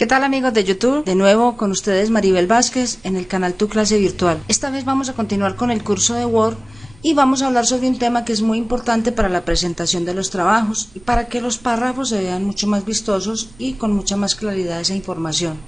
¿Qué tal amigos de YouTube? De nuevo con ustedes Maribel Vázquez en el canal Tu Clase Virtual. Esta vez vamos a continuar con el curso de Word y vamos a hablar sobre un tema que es muy importante para la presentación de los trabajos y para que los párrafos se vean mucho más vistosos y con mucha más claridad esa información.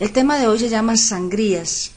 El tema de hoy se llama sangrías.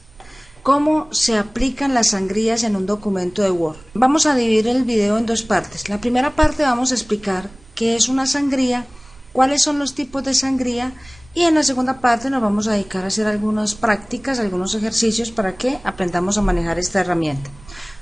¿Cómo se aplican las sangrías en un documento de Word? Vamos a dividir el video en dos partes. La primera parte vamos a explicar qué es una sangría, cuáles son los tipos de sangría y en la segunda parte nos vamos a dedicar a hacer algunas prácticas, algunos ejercicios para que aprendamos a manejar esta herramienta.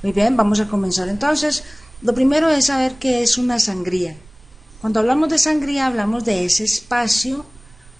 Muy bien, vamos a comenzar entonces. Lo primero es saber qué es una sangría. Cuando hablamos de sangría hablamos de ese espacio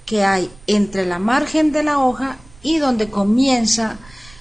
que hay entre la margen de la hoja y donde comienza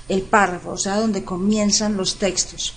el párrafo, o sea, donde comienzan los textos.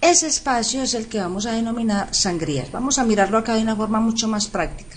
Ese espacio es el que vamos a denominar sangrías. Vamos a mirarlo acá de una forma mucho más práctica.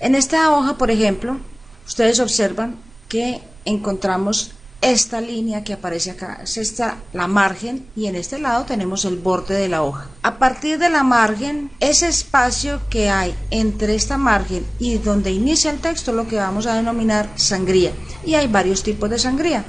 En esta hoja, por ejemplo, ustedes observan que encontramos esta línea que aparece acá, es esta la margen y en este lado tenemos el borde de la hoja. A partir de la margen, ese espacio que hay entre esta margen y donde inicia el texto lo que vamos a denominar sangría y hay varios tipos de sangría.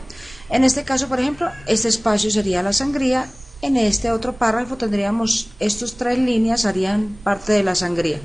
En este caso, por ejemplo, este espacio sería la sangría, en este otro párrafo tendríamos estos tres líneas harían parte de la sangría.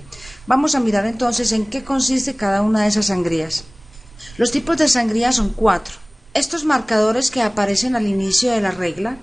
Vamos a mirar entonces en qué consiste cada una de esas sangrías. Los tipos de sangría son cuatro. Estos marcadores que aparecen al inicio de la regla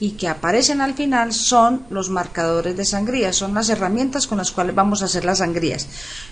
y que aparecen al final son los marcadores de sangría, son las herramientas con las cuales vamos a hacer las sangrías.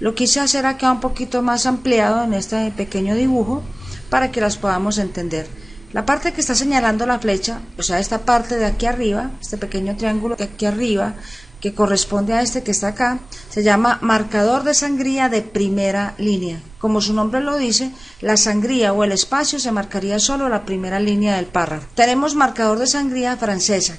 Lo quise hacer acá un poquito más ampliado en este pequeño dibujo para que las podamos entender. La parte que está señalando la flecha, o sea, esta parte de aquí arriba, este pequeño triángulo de aquí arriba, que corresponde a este que está acá, se llama marcador de sangría de primera línea. Como su nombre lo dice, la sangría o el espacio se marcaría solo la primera línea del párrafo. Tenemos marcador de sangría francesa,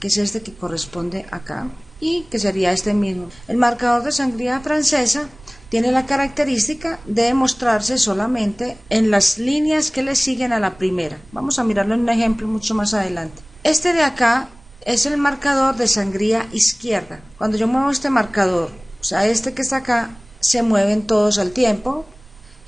que es este que corresponde acá, y que sería este mismo. El marcador de sangría francesa tiene la característica de mostrarse solamente en las líneas que le siguen a la primera. Vamos a mirarlo en un ejemplo mucho más adelante. Este de acá es el marcador de sangría izquierda. Cuando yo muevo este marcador, o sea, este que está acá, se mueven todos al tiempo,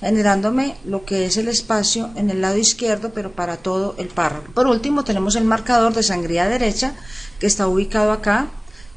generándome lo que es el espacio en el lado izquierdo, pero para todo el párrafo. Por último, tenemos el marcador de sangría derecha, que está ubicado acá.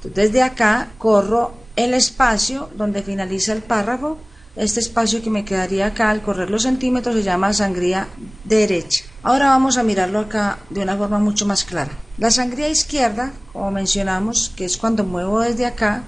desde acá corro el espacio donde finaliza el párrafo. Este espacio que me quedaría acá al correr los centímetros se llama sangría derecha. Ahora vamos a mirarlo acá de una forma mucho más clara. La sangría izquierda, como mencionamos, que es cuando muevo desde acá,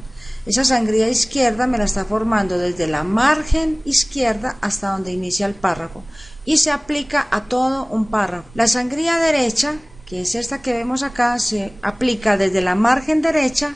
esa sangría izquierda me la está formando desde la margen izquierda hasta donde inicia el párrafo y se aplica a todo un párrafo. La sangría derecha, que es esta que vemos acá, se aplica desde la margen derecha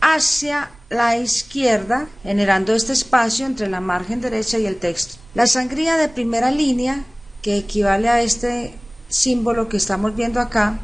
hacia la izquierda, generando este espacio entre la margen derecha y el texto. La sangría de primera línea, que equivale a este símbolo que estamos viendo acá,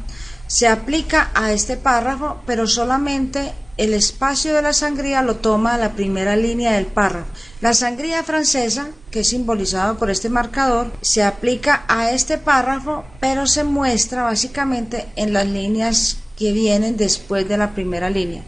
se aplica a este párrafo, pero solamente el espacio de la sangría lo toma la primera línea del párrafo. La sangría francesa, que es simbolizada por este marcador, se aplica a este párrafo, pero se muestra básicamente en las líneas que vienen después de la primera línea.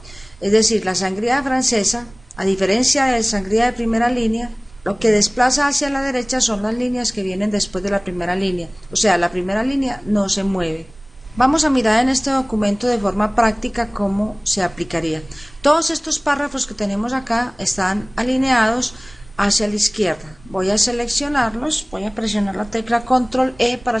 Es decir, la sangría francesa, a diferencia de la sangría de primera línea, lo que desplaza hacia la derecha son las líneas que vienen después de la primera línea. O sea, la primera línea no se mueve. Vamos a mirar en este documento de forma práctica cómo se aplicaría. Todos estos párrafos que tenemos acá están alineados hacia la izquierda. Voy a seleccionarlos, voy a presionar la tecla Control E para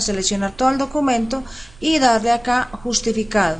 seleccionar todo el documento y darle acá justificado.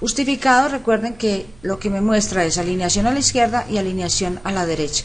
Justificado, recuerden que lo que me muestra es alineación a la izquierda y alineación a la derecha.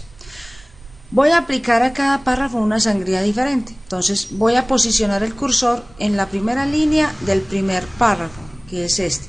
Voy a aplicar a cada párrafo una sangría diferente. Entonces voy a posicionar el cursor en la primera línea del primer párrafo, que es este.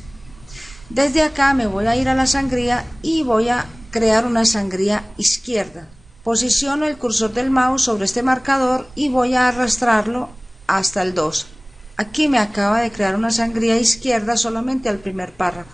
Desde acá me voy a ir a la sangría y voy a crear una sangría izquierda. Posiciono el cursor del mouse sobre este marcador y voy a arrastrarlo hasta el 2. Aquí me acaba de crear una sangría izquierda solamente al primer párrafo.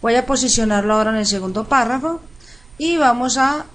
Voy a posicionarlo ahora en el segundo párrafo y vamos a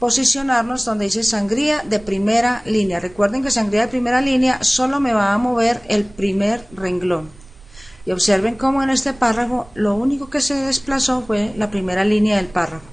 posicionarnos donde dice sangría de primera línea. Recuerden que sangría de primera línea solo me va a mover el primer renglón. Y observen cómo en este párrafo lo único que se desplazó fue la primera línea del párrafo.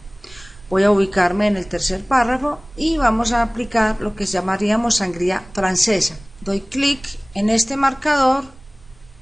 voy a ubicarme en el tercer párrafo y vamos a aplicar lo que llamaríamos sangría francesa. Doy clic en este marcador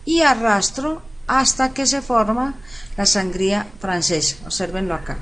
y arrastro hasta que se forma la sangría francesa. Observenlo acá.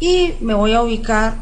Y me voy a ubicar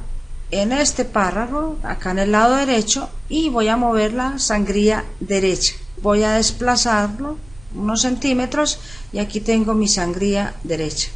en este párrafo, acá en el lado derecho, y voy a mover la sangría derecha. Voy a desplazarlo unos centímetros y aquí tengo mi sangría derecha.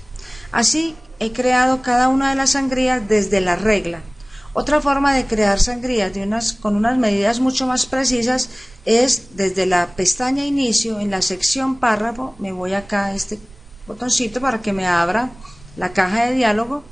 Así he creado cada una de las sangrías desde la regla. Otra forma de crear sangrías de unas, con unas medidas mucho más precisas es desde la pestaña inicio, en la sección párrafo, me voy acá a este botoncito para que me abra la caja de diálogo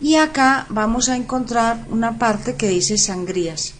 y acá vamos a encontrar una parte que dice sangrías.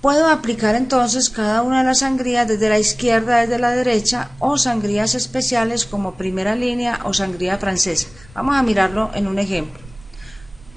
Puedo aplicar entonces cada una de las sangrías desde la izquierda, desde la derecha o sangrías especiales como primera línea o sangría francesa. Vamos a mirarlo en un ejemplo.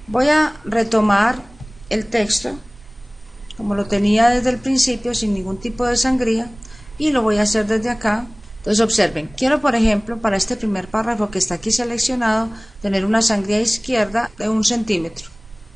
Voy a retomar el texto como lo tenía desde el principio sin ningún tipo de sangría y lo voy a hacer desde acá. Entonces observen, quiero por ejemplo para este primer párrafo que está aquí seleccionado tener una sangría izquierda de un centímetro.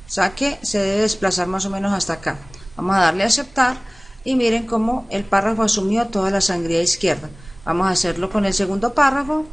O sea que se debe desplazar más o menos hasta acá. Vamos a darle a aceptar y miren cómo el párrafo asumió toda la sangría izquierda. Vamos a hacerlo con el segundo párrafo.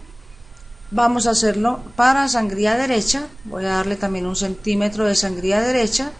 Vamos a hacerlo para sangría derecha. Voy a darle también un centímetro de sangría derecha.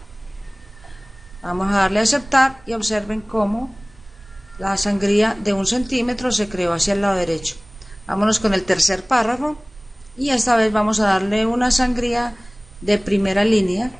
Vamos a darle a aceptar y observen cómo la sangría de un centímetro se creó hacia el lado derecho. Vámonos con el tercer párrafo y esta vez vamos a darle una sangría de primera línea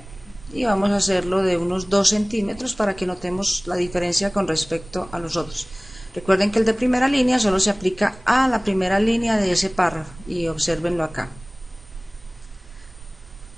y vamos a hacerlo de unos 2 centímetros para que notemos la diferencia con respecto a los otros. Recuerden que el de primera línea solo se aplica a la primera línea de ese párrafo y observenlo acá.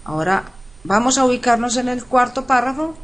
Ahora vamos a ubicarnos en el cuarto párrafo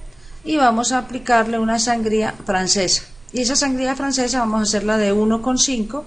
y vamos a aplicarle una sangría francesa. Y esa sangría francesa vamos a hacerla de 1,5.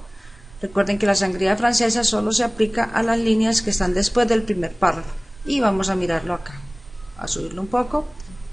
Recuerden que la sangría francesa solo se aplica a las líneas que están después del primer párrafo. Y vamos a mirarlo acá a subirlo un poco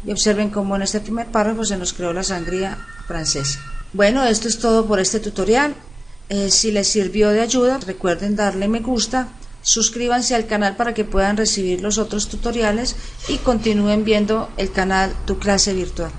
y observen cómo en este primer párrafo se nos creó la sangría francesa. Bueno, esto es todo por este tutorial. Eh, si les sirvió de ayuda, recuerden darle me gusta, suscríbanse al canal para que puedan recibir los otros tutoriales y continúen viendo el canal Tu clase virtual.